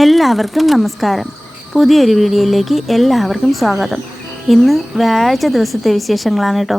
എല്ലാവർക്കും നമസ്കാരം. പുതിയൊരു വീഡിയോയിലേക്ക് എല്ലാവർക്കും സ്വാഗതം. ഇന്ന് വ്യാഴാഴ്ച ദിവസത്തെ വിശേഷങ്ങളാണ് കേട്ടോ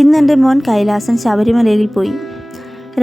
ഇന്ന് എന്റെ മോൻ കൈലാസൻ ശബരിമലയിൽ പോയി.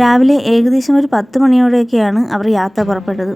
രാവിലെ ഏകദേശം ഒരു പത്ത് മണിയോടെയൊക്കെയാണ് അവർ യാത്ര പുറപ്പെട്ടത്.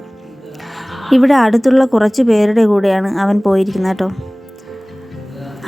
ഇവിടെ അടുത്തുള്ള കുറച്ച് പേരുടെ കൂടെയാണ് അവൻ പോയിരിക്കുന്നത് കേട്ടോ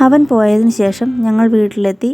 അവൻ പോയതിന് ശേഷം ഞങ്ങൾ വീട്ടിലെത്തി.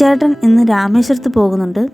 ചേട്ടൻ ഇന്ന് രാമേശ്വരത്ത് പോകുന്നുണ്ട്.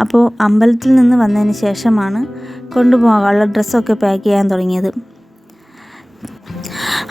അപ്പോൾ അമ്പലത്തിൽ നിന്ന് വന്നതിന് ശേഷമാണ് കൊണ്ടുപോകാനുള്ള ഡ്രസ്സൊക്കെ പാക്ക് ചെയ്യാൻ തുടങ്ങിയത്.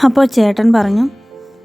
അപ്പോൾ ചേട്ടൻ പറഞ്ഞു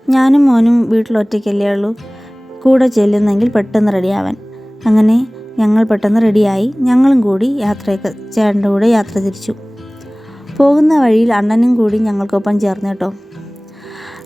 ഞാനും മോനും വീട്ടിൽ ഒറ്റയ്ക്കല്ലേ ഉള്ളൂ. കൂടെ ചെല്ലുന്നെങ്കിൽ പെട്ടെന്ന് റെഡിയാവാൻ. അങ്ങനെ ഞങ്ങൾ പെട്ടെന്ന് റെഡിയായി. ഞങ്ങളും കൂടി യാത്രയൊക്കെ ചേട്ടന്റെ കൂടെ യാത്ര തിരിച്ചു. പോകുന്ന വഴിയിൽ അണ്ണനും കൂടി ഞങ്ങൾക്കൊപ്പം ചേർന്ന് കേട്ടോ.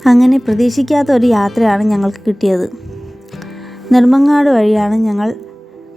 അങ്ങനെ പ്രതീക്ഷിക്കാത്ത ഒരു യാത്രയാണ് ഞങ്ങൾക്ക് കിട്ടിയത്. നെടുമങ്ങാട് വഴിയാണ് ഞങ്ങൾ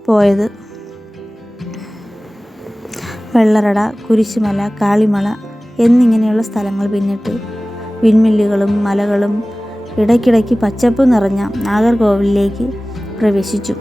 പോയത്. വെള്ളറട കുരിശുമല കാളിമല എന്നിങ്ങനെയുള്ള സ്ഥലങ്ങൾ പിന്നിട്ട്. വിൺമില്ലുകളും മലകളും ഇടയ്ക്കിടയ്ക്ക് പച്ചപ്പ് നിറഞ്ഞ നാഗർകോവിലേക്ക് പ്രവേശിച്ചു.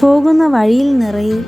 പോകുന്ന വഴിയിൽ നിറയെ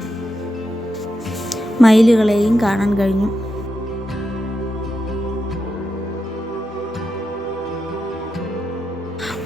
മയിലുകളെയും കാണാൻ കഴിഞ്ഞു.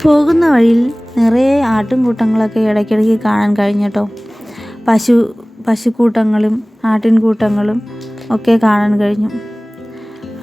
പോകുന്ന വഴിയിൽ നിറയെ ആട്ടിൻകൂട്ടങ്ങളൊക്കെ ഇടയ്ക്കിടയ്ക്ക് കാണാൻ കഴിഞ്ഞിട്ടോ പശു പശുക്കൂട്ടങ്ങളും ആട്ടിൻകൂട്ടങ്ങളും ഒക്കെ കാണാൻ കഴിഞ്ഞു.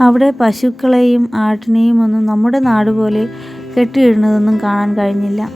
അവിടെ പശുക്കളെയും ആട്ടിനെയും ഒന്നും നമ്മുടെ നാട് പോലെ കെട്ടിയിടുന്നതൊന്നും കാണാൻ കഴിഞ്ഞില്ല.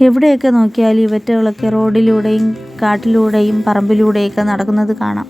എവിടെയൊക്കെ നോക്കിയാലും ഇവറ്റകളൊക്കെ റോഡിലൂടെയും കാട്ടിലൂടെയും പറമ്പിലൂടെയൊക്കെ നടക്കുന്നത് കാണാം.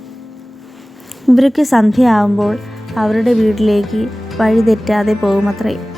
ഇവരൊക്കെ സന്ധ്യയാകുമ്പോൾ അവരുടെ വീട്ടിലേക്ക് വഴി തെറ്റാതെ പോകുമത്രേ.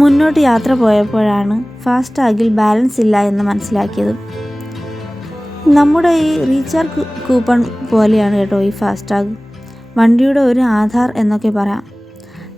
മുന്നോട്ട് യാത്ര പോയപ്പോഴാണ് ഫാസ്ടാഗിൽ ബാലൻസ് ഇല്ല എന്ന് മനസ്സിലാക്കിയത്. നമ്മുടെ ഈ റീചാർജ് കൂപ്പൺ പോലെയാണ് കേട്ടോ ഈ ഫാസ്ടാഗ് വണ്ടിയുടെ ഒരു ആധാർ എന്നൊക്കെ പറയാം.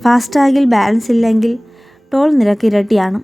ഫാസ്ടാഗിൽ ബാലൻസ് ഇല്ലെങ്കിൽ ടോൾ നിരക്ക് ഇരട്ടിയാണ്.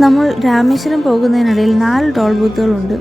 നമ്മൾ രാമേശ്വരം പോകുന്നതിനിടയിൽ നാല് ടോൾ ബൂത്തുകളുണ്ട്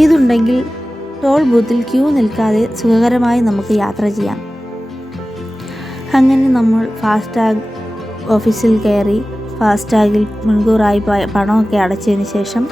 ഇതുണ്ടെങ്കിൽ ടോൾ ബൂത്തിൽ ക്യൂ നിൽക്കാതെ സുഖകരമായി നമുക്ക് യാത്ര ചെയ്യാം. അങ്ങനെ നമ്മൾ ഫാസ്ടാഗ് ഓഫീസിൽ കയറി ഫാസ്ടാഗിൽ മുൻകൂറായി പണമൊക്കെ അടച്ചതിന് ശേഷം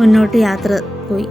മുന്നോട്ട് യാത്ര പോയി.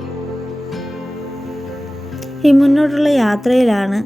ഈ മുന്നോട്ടുള്ള യാത്രയിലാണ്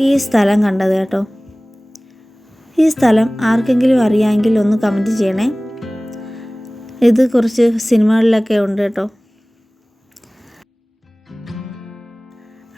ഈ സ്ഥലം കണ്ടത് കേട്ടോ. ഈ സ്ഥലം ആർക്കെങ്കിലും അറിയാമെങ്കിൽ ഒന്ന് കമന്റ് ചെയ്യണേ. ഇത് കുറച്ച് സിനിമകളിലൊക്കെ ഉണ്ട് കേട്ടോ.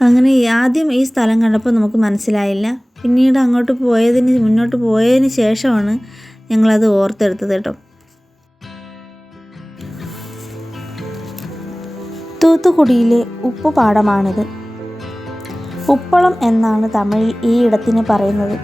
അങ്ങനെ ആദ്യം ഈ സ്ഥലം കണ്ടപ്പോൾ നമുക്ക് മനസ്സിലായില്ല. പിന്നീട് അങ്ങോട്ട് പോയതിന് മുന്നോട്ട് പോയതിന് ശേഷമാണ് ഞങ്ങളത് ഓർത്തെടുത്തത് കേട്ടോ. തൂത്തുക്കുടിയിലെ ഉപ്പുപാടമാണിത്. ഉപ്പളം എന്നാണ് തമിഴിൽ ഈ ഇടത്തിന് പറയുന്നത്.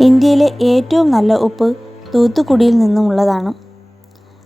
ഇന്ത്യയിലെ ഏറ്റവും നല്ല ഉപ്പ് തൂത്തുക്കുടിയിൽ നിന്നുമുള്ളതാണ്.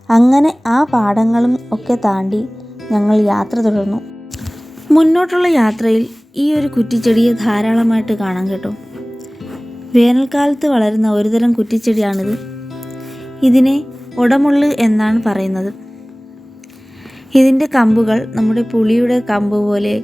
അങ്ങനെ ആ പാടങ്ങളും ഒക്കെ താണ്ടി ഞങ്ങൾ യാത്ര തുടർന്നു. മുന്നോട്ടുള്ള യാത്രയിൽ ഈ ഒരു കുറ്റിച്ചെടിയെ ധാരാളമായിട്ട് കാണാം കേട്ടോ. വേനൽക്കാലത്ത് വളരുന്ന ഒരുതരം കുറ്റിച്ചെടിയാണിത്. ഇതിനെ ഉടമുള്ളു എന്നാണ് പറയുന്നത്. ഇതിന്റെ കമ്പുകൾ നമ്മുടെ പുളിയുടെ കമ്പ് പോലെ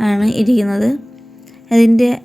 ആണ് ഇരിക്കുന്നത്. അതിന്റെ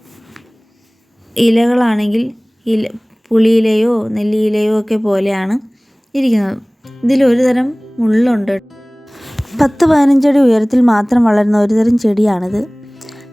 ഇലകളാണെങ്കിൽ ഇല പുളിയിലയോ നെല്ലിയിലയോ ഒക്കെ പോലെയാണ് ഇരിക്കുന്നത്. ഇതിലൊരു തരം മുള്ളുണ്ട്. പത്ത് പതിനഞ്ചടി ഉയരത്തിൽ മാത്രം വളരുന്ന ഒരുതരം ചെടിയാണിത്.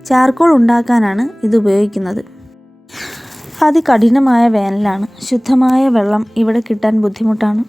ചാർക്കോൾ ഉണ്ടാക്കാനാണ് ഇത് ഉപയോഗിക്കുന്നത്. അതികഠിനമായ വേനലാണ്. ശുദ്ധമായ വെള്ളം ഇവിടെ കിട്ടാൻ ബുദ്ധിമുട്ടാണ്.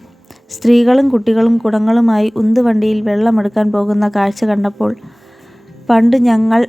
സ്ത്രീകളും കുട്ടികളും കുടങ്ങളുമായി ഉന്തുവണ്ടിയിൽ വെള്ളമെടുക്കാൻ പോകുന്ന കാഴ്ച കണ്ടപ്പോൾ പണ്ട് ഞങ്ങൾ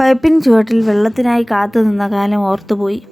പൈപ്പിൻ ചുവട്ടിൽ വെള്ളത്തിനായി കാത്തു നിന്ന കാലം ഓർത്തുപോയി.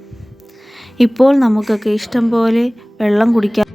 ഇപ്പോൾ നമുക്കൊക്കെ ഇഷ്ടം പോലെ വെള്ളം കുടിക്കാം.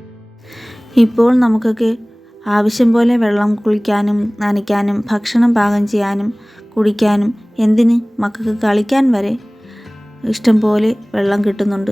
ഇപ്പോൾ നമുക്കൊക്കെ ആവശ്യം പോലെ വെള്ളം കുളിക്കാനും നനയ്ക്കാനും ഭക്ഷണം പാകം ചെയ്യാനും കുടിക്കാനും എന്തിന് മക്കൾക്ക് കളിക്കാൻ വരെ ഇഷ്ടം പോലെ വെള്ളം കിട്ടുന്നുണ്ട്.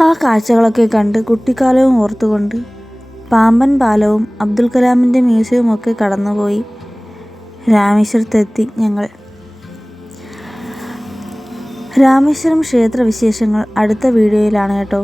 ആ കാഴ്ചകളൊക്കെ കണ്ട് കുട്ടിക്കാലവും ഓർത്തുകൊണ്ട് പാമ്പൻ പാലവും അബ്ദുൽ കലാമിന്റെ മ്യൂസിയവും ഒക്കെ കടന്നുപോയി രാമേശ്വരത്തെത്തി ഞങ്ങൾ. രാമേശ്വരം ക്ഷേത്ര വിശേഷങ്ങൾ അടുത്ത വീഡിയോയിലാണ് കേട്ടോ.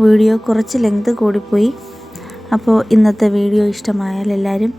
വീഡിയോ കുറച്ച് ലെങ്ത് കൂടിപ്പോയി. അപ്പോൾ ഇന്നത്തെ വീഡിയോ ഇഷ്ടമായാൽ എല്ലാവരും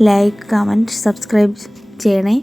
ലൈക്ക് കമന്റ് സബ്സ്ക്രൈബ് ചെയ്യണേ.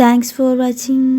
Thanks for watching